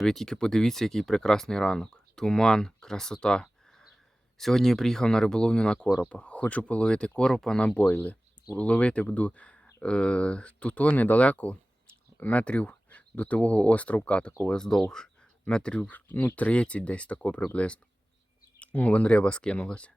Ви тільки подивіться, який прекрасний ранок. Туман, красота. Сьогодні я приїхав на риболовлю на коропа. Хочу половити коропа на бойли. Ловити буду е, тут о, недалеко, метрів до того островка такого здовж. Метрів ну, 30 десь тако приблизно. Вон риба скинулася.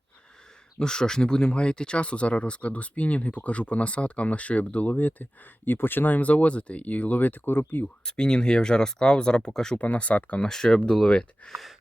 Ну що ж, не будемо гаяти часу, зараз розкладу спінінги, покажу по насадкам, на що я буду ловити. І починаємо завозити і ловити коропів. Спінінги я вже розклав, зараз покажу по насадкам, на що я буду ловити.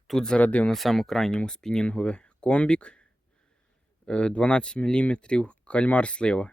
Тут зарадив на самому крайньому спінінгове комбік. е, 12 мм кальмар слива.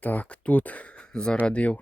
Так, тут зарадив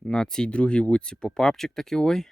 на цій другій вудці попапчик такий ой.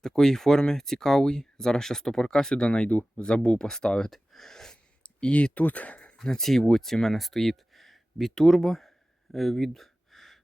Такої форми цікавої. Зараз ще стопорка сюди знайду, забув поставити. І тут на цій вудці в мене стоїть бітурбо е, від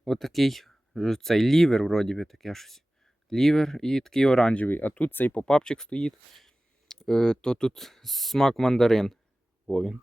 отакий е, цей лівер, вроді би таке щось. Лівер і такий оранжевий. А тут цей попапчик стоїть. Е, То тут смак мандарин. О він.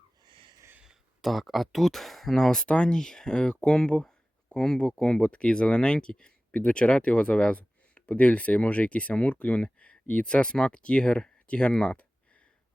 Так, а тут на останній комбо. Комбо, комбо такий зелененький. Під очерет його завезу. Подивлюся, може якийсь амур клюне. І це смак тігер, тігернат.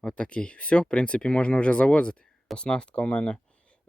Отакий. Все, в принципі, можна вже завозити. Оснастка у мене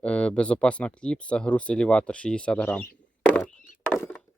е, безопасна кліпса, груз елеватор 60 грам. Так.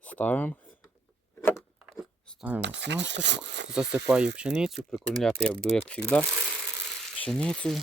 Ставимо. Ставимо оснасточку, засипаю пшеницю, прикормляти я буду, як завжди, пшеницею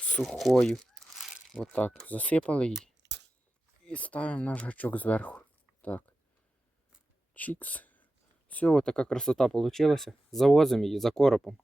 сухою. Отак. Засипали її. І ставимо наш гачок зверху. Так. Чікс. Все, от така красота вийшла. Завозимо її за коропом.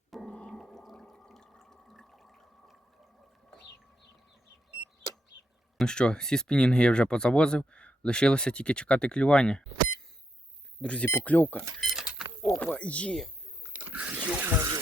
Ну що, всі спінінги я вже позавозив. Лишилося тільки чекати клювання. Друзі, покльовка. Опа, є! Йо-моє!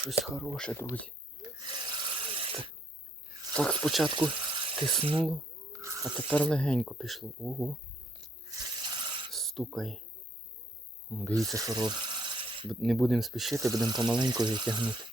Щось хороше, друзі. Так, так спочатку тиснуло, а тепер легенько пішло. Ого. Стукає. Дивіться, що робить. Не будемо спішити, будемо помаленьку витягнути.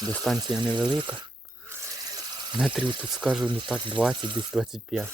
Дистанція невелика. Метрів тут скажу, ну так 20, десь 25.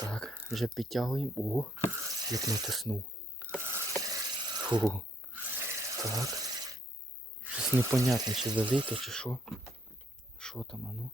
Так, вже підтягуємо. Ого, як натиснув. Фу. Так. Щось непонятне, чи велике, чи що. Що там, а ну?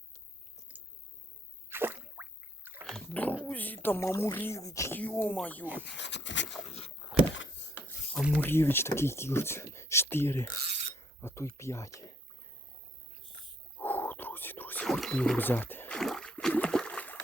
Друзі, там Амурєвич, йо-моє. Амурєвич такий кілець. 4, а то й 5. Хоч би його взяти.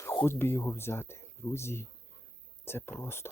Хоч би його взяти. Друзі, це просто.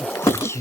Ох.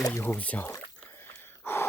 Я його взяв.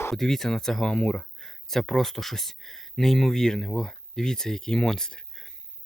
Подивіться на цього амура. Це просто щось неймовірне. О, дивіться, який монстр.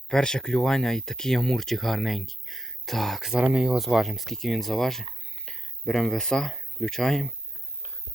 Перше клювання і такий амурчик гарненький. Так, зараз ми його зважимо, скільки він заважить. Беремо веса, включаємо.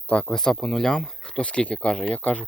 Так, веса по нулям. Хто скільки каже? Я кажу,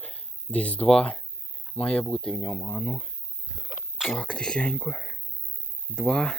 десь два має бути в ньому. А ну. Так, тихенько. Два.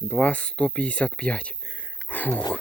Два 155. Фух.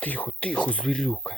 Тихо, тихо, звірюка.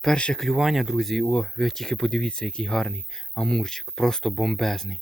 Перше клювання, друзі. О, ви тільки подивіться, який гарний амурчик. Просто бомбезний.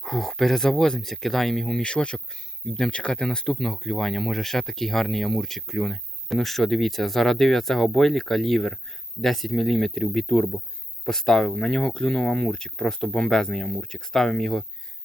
Фух, перезавозимося, кидаємо його в мішочок і будемо чекати наступного клювання. Може ще такий гарний амурчик клюне. Ну що, дивіться, зарадив я цього бойліка лівер 10 мм бітурбо поставив. На нього клюнув амурчик, просто бомбезний амурчик. Ставимо його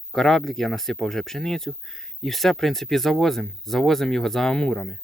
в кораблік, я насипав вже пшеницю. І все, в принципі, завозимо. Завозимо його за амурами.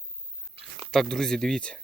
Так, друзі, дивіться,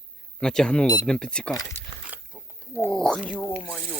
натягнуло, будемо підсікати. Ох, йо-моє.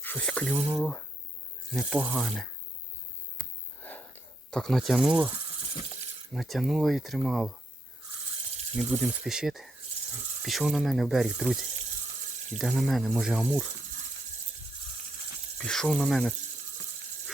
Щось клюнуло непогане. Так натягнуло, натягнуло і тримало. Не будемо спішити. Пішов на мене в берег, друзі. Йде на мене, може амур. Пішов на мене.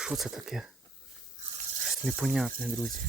Що це таке? Щось непонятне, друзі.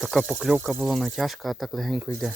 Така покльовка була натяжка, а так легенько йде.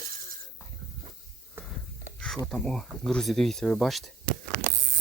Що там? О, друзі, дивіться, ви бачите?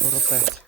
Коропець.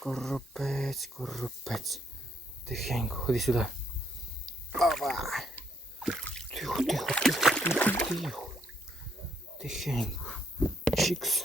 Коропець, коропець. Тихенько, ходи сюди. Опа. Тихо, тихо, тихо, тихо, тихо. Тихенько. Чікс.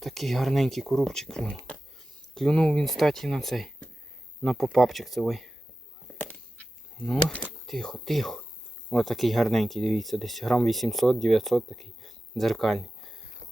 Такий гарненький коробчик. ну. Клюнув він статі на цей. На попапчик цей. Ну, тихо, тихо. Ось такий гарненький, дивіться, десь грам 800-900 такий дзеркальний.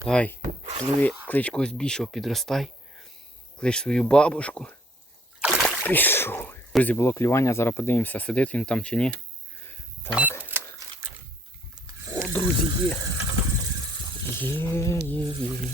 Дай, пливи, клич когось більшого, підростай. Клич свою бабушку. Пішов. Друзі, було клювання, зараз подивимося, сидить він там чи ні. Так. О, друзі, є. Є, є, є.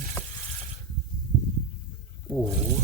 Ого.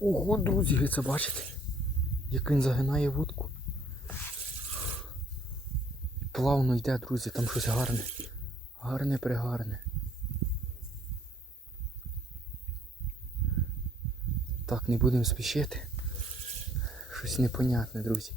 Ого, друзі, ви це бачите? Як він загинає вудку. Плавно йде, друзі, там щось гарне. Гарне пригарне. Так, не будемо спішити. Щось непонятне, друзі.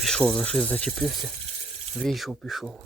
Пішов, за щось зачепився. Вийшов, пішов.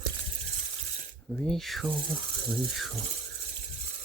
Вийшов, вийшов.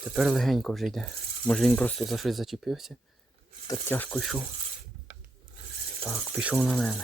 Тепер легенько вже йде. Може він просто за щось зачепився. Так тяжко йшов. Так, пішов на мене.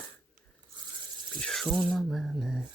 Пішов на мене.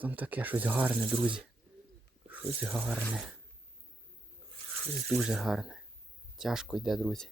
Там таке? Щось гарне, друзі. Щось гарне. Щось дуже гарне. Тяжко йде, друзі.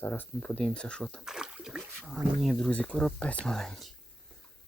Зараз ми подивимося, що там. А ні, друзі, коропець маленький.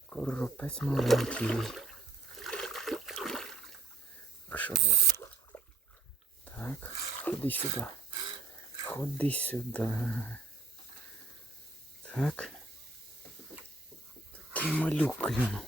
Коропець маленький. Що? Так, ходи сюди. Ходи сюди. Так. Такий малюк клюнув.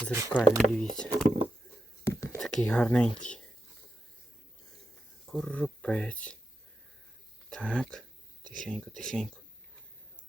Зеркальний, дивіться. Такий гарненький. Коропець. Так. Тихенько, тихенько.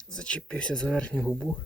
Зачепився за верхню губу.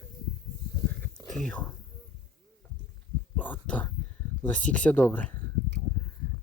Тихо. От так. Засікся добре.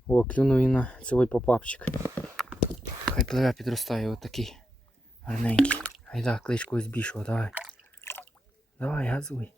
О, клюнув він на цілий попапчик. Хай пливе підростає отакий гарненький. Гайда, клич когось більшого, давай. Давай, газуй.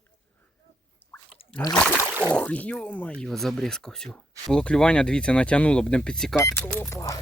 Ох, йо-моє, забризкав все. Було клювання, дивіться, натягнуло, будемо підсікати. Опа.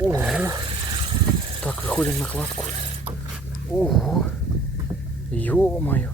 Ого. Так, виходимо на кладку. Ого. Йо-моє.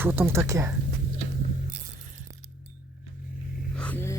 Що там таке?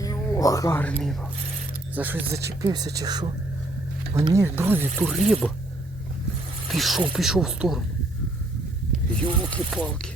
Йо, гарний. За щось зачепився чи що? А ні, друзі, ту риба. Пішов, пішов в сторону. Йолки-палки.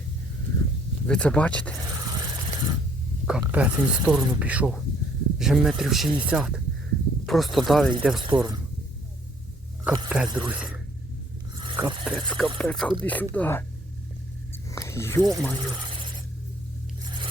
Ви це бачите? Капець, він в сторону пішов. Вже метрів 60. Просто далі йде в сторону. Капець, друзі. Капець, капець, ходи сюди. Йо-моє.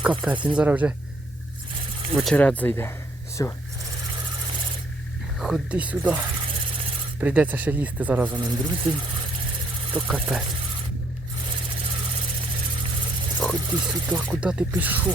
Капець, він зараз вже в очерет зайде. Все. Ходи сюди. Прийдеться ще лізти зараз за ним, друзі. То капець. Ходи сюди, куди ти пішов?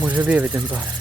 Може виведемо зараз.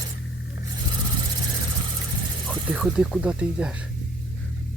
Ходи, ходи, куди ти йдеш.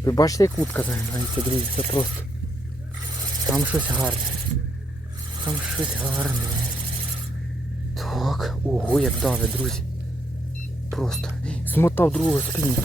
Ви бачите, як вудка загинається, друзі, це просто. Там щось гарне. Там щось гарне. Так, ого, як дави, друзі. Просто. Змотав другого спінінга.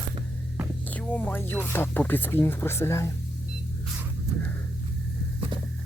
Йо-майо, так попід спінінг проселяю.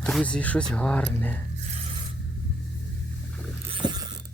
Друзі, щось гарне.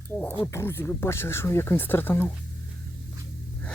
Ого, друзі, ви бачили, що як він стартанув?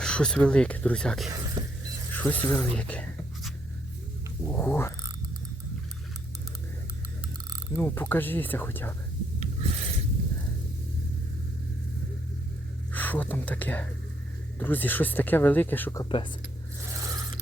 Щось велике, друзяки. Щось велике. Ого. Ну, покажися хоча б. Що там таке? Друзі, щось таке велике, що капець.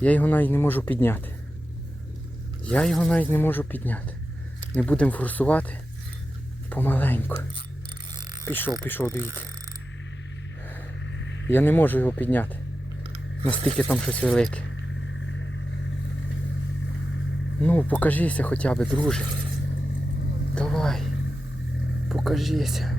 Я його навіть не можу підняти. Я його навіть не можу підняти. Не будемо форсувати помаленьку. Пішов, пішов, дивіться. Я не можу його підняти. Настільки там щось велике. Ну, покажися хоча б, друже. Давай. Покажися.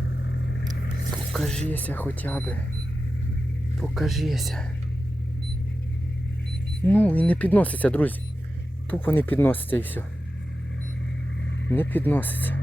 Покажися хоча б. Покажися. Ну, і не підноситься, друзі. Тупо не підноситься і все. Не підноситься.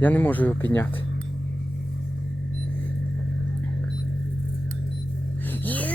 Я не можу його підняти.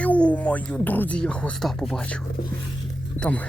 Йо-моє, друзі, я хвоста побачив. Там.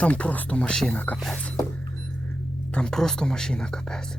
Там просто машина капець. Там просто машина капець.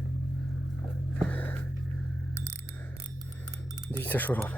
Дивіться, що робить.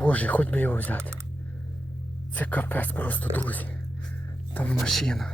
Боже, хоч би його взяти. Це капець просто, друзі. Там машина.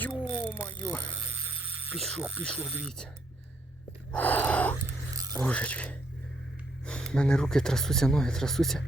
Йо-моє! Пішов, пішов, дивіться. Божечки. У мене руки трясуться, ноги трясуться.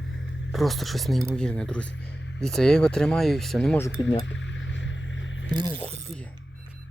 Просто щось неймовірне, друзі. Дивіться, я його тримаю і все, не можу підняти. Ну, ходи.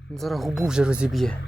Зараз губу вже розіб'є.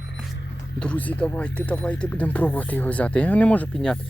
Друзі, давайте, давайте будемо пробувати його взяти. Я його не можу підняти.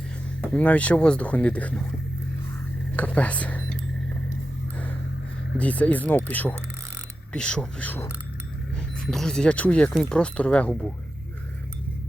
Навіть ще воздуху не дихнув. Капець. Дивіться, і знов пішов. Пішов, пішов. Друзі, я чую, як він просто рве губу.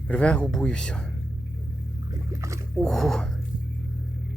Рве губу і все. Ого.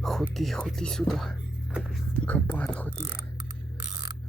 Ходи, ходи сюди. Капан, ходи.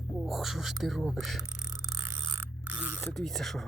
Ох, що ж ти робиш? Дивіться, дивіться, що.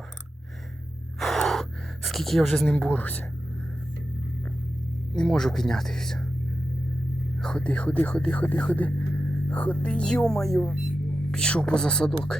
Фух, скільки я вже з ним борюся. Не можу підняти і все. Ходи, ходи, ходи, ходи, ходи. Ходи, йомаю. Пішов поза садок.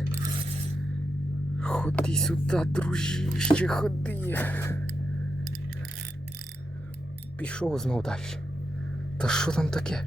Ходи сюди, дружище, ходи. Пішов знов далі. Та що там таке?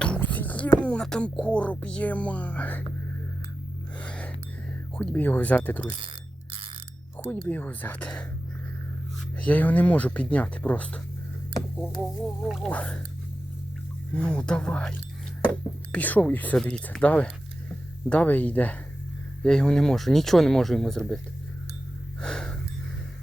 Друзі, єма там короб, єма. Хоч би його взяти, друзі. Хоч би його взяти. Я його не можу підняти просто. О-о-о-о. Ну, давай. Пішов і все, дивіться, дави. Дави йде. Я його не можу, нічого не можу йому зробити.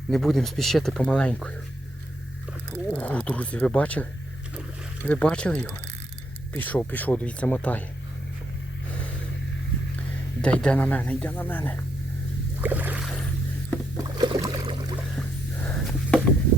Не будемо спішити помаленькою. Ого, друзі, ви бачили? Ви бачили його? Пішов, пішов, дивіться, мотає. Йде, йде на мене, йде на мене.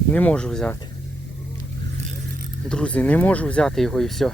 Не можу взяти. Друзі, не можу взяти його і все.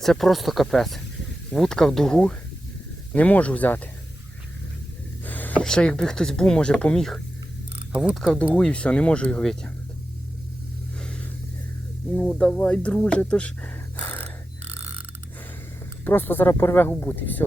Це просто капець. Вудка в дугу. Не можу взяти. Ще якби хтось був, може поміг. А вудка в дугу і все, не можу його витягнути. Ну давай, друже, то ж. Просто зараз порве губу і все.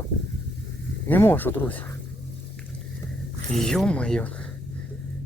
Не можу, друзі. Йо-моє.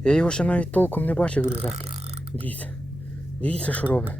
Я його ще навіть толком не бачив, друзяки. Дивіться. Дивіться, що робить.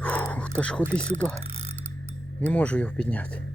Фух, та ж ходи сюди. Не можу його підняти.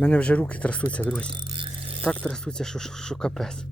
У мене вже руки трясуться, друзі. Так трясуться, що, що, що капець.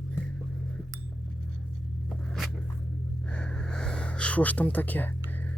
Що ж там таке?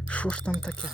Що ж там таке?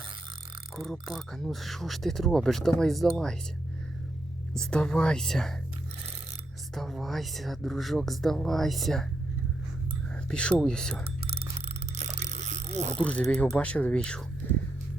Коропака, ну що ж ти робиш? Давай здавайся. Здавайся. Здавайся, дружок, здавайся. Пішов і все. Ох, друзі, ви його бачили, вийшов.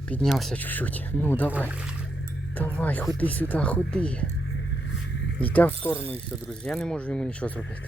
Піднявся чуть-чуть. Ну давай. Давай, ходи сюди, ходи. Йдя в сторону і все, друзі. Я не можу йому нічого зробити.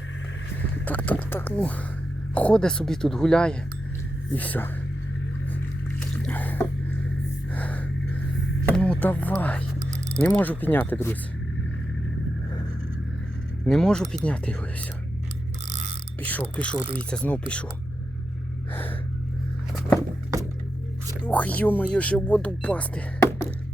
Так, так, так, ну. Ходить собі тут, гуляє. І все. Ну давай. Не можу підняти, друзі. Не можу підняти його і все. Пішов, пішов, дивіться, знов пішов. Ух, йо-моє, ще в воду впасти.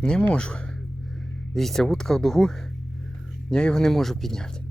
Не можу. Дивіться, вудка в дугу. Я його не можу підняти.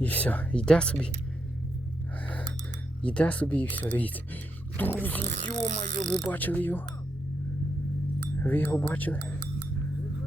І все, йде собі. Йде собі і все, дивіться. Друзі, йо-моє, ви бачили його? Ви його бачили?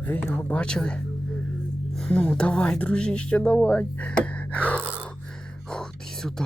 Ви його бачили? Ну, давай, дружище, давай. Ходи сюди.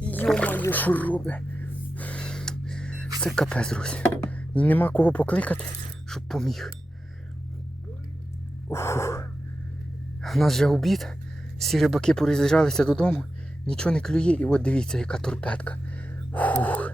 Йо-моє, що робить? Це капець, друзі. І нема кого покликати, щоб поміг. Ух. У нас вже обід. Всі рибаки пороз'їжджалися додому, нічого не клює, і от дивіться, яка торпедка. Фух.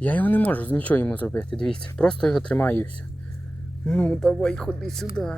Я його не можу нічого йому зробити, дивіться. Просто його тримаю і все. Ну, давай ходи сюди.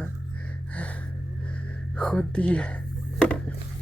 Ходи.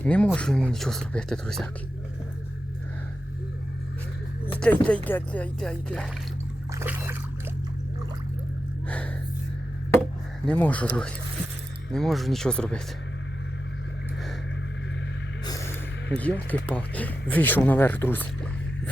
Не можу йому нічого зробити, друзяки. Йде, йде, йде, йде, йде, йде. Не можу, друзі. Не можу нічого зробити. Йолки палки Вийшов наверх, друзі.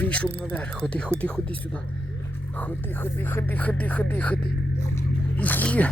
Вийшов наверх. Ходи, ходи, ходи сюди. Ходи, ходи, ходи, ходи, ходи, ходи. Є!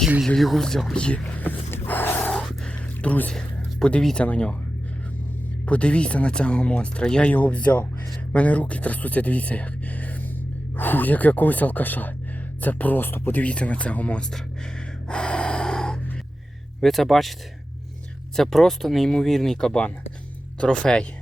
Є, я його взяв, є. Фух. Друзі, подивіться на нього. Подивіться на цього монстра. Я його взяв. У мене руки трясуться, дивіться як. Фу, як якогось алкаша. Це просто подивіться на цього монстра. Ви це бачите? Це просто неймовірний кабан. Трофей.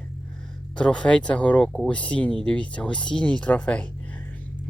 Трофей цього року. Осінній, дивіться, осінній трофей.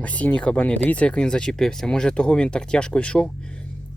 Осінні кабани. Дивіться, як він зачепився. Може того він так тяжко йшов.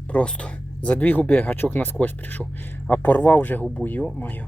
Просто. За дві губи гачок насквозь прийшов. А порвав вже губу, йо-моє.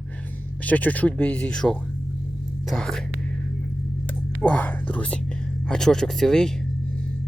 Ще чуть-чуть би і зійшов. Так. О, друзі. Гачочок цілий.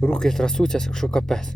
Руки трясуться, що капець.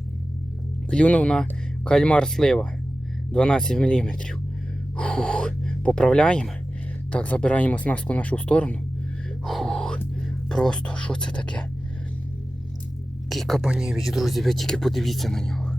Клюнув на кальмар слива 12 мм. Фух. Поправляємо. Так, забираємо снастку в нашу сторону. Фух. Просто, що це таке? Який Кабанєвич, друзі, ви тільки подивіться на нього.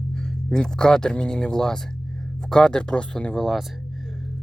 Він в кадр мені не влазить. В кадр просто не вилазить.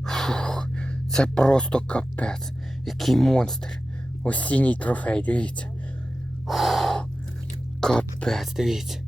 Фух. Це просто капець. Який монстр. Осінній трофей, дивіться. Фух. Капець, дивіться.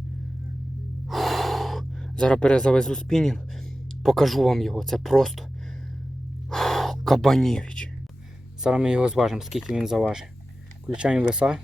Зараз перезавезу спінінг, покажу вам його. Це просто Фух. Кабанєвич. Зараз ми його зважимо, скільки він заважить. Включаємо веса.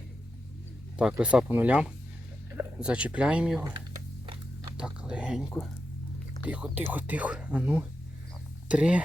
Так, веса по нулям. Зачіпляємо його. Так, легенько. Тихо, тихо, тихо. А ну. Три.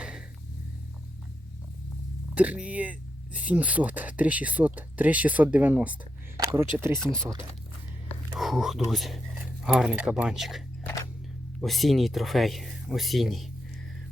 Три. 700, 3600, 3690. Коротше, 3700. Фух, друзі. Гарний кабанчик. Осінній трофей. Осінній.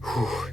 Фух.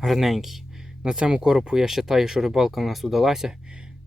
Гарненький. На цьому коропу я вважаю, що рибалка в нас удалася.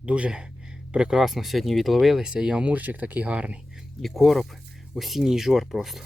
Дуже прекрасно сьогодні відловилися. І амурчик такий гарний. І короб. Осінній жор просто.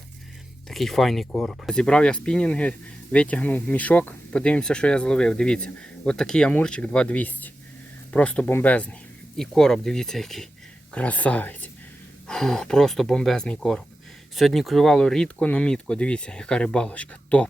Такий файний короб. Зібрав я спінінги, витягнув мішок. Подивимося, що я зловив. Дивіться. От такий амурчик 2200. Просто бомбезний. І короб, дивіться, який. Красавець. Фух, просто бомбезний короб. Сьогодні клювало рідко, но мітко. Дивіться, яка рибалочка. Топ.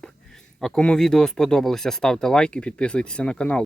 А кому відео сподобалося, ставте лайк і підписуйтесь на канал.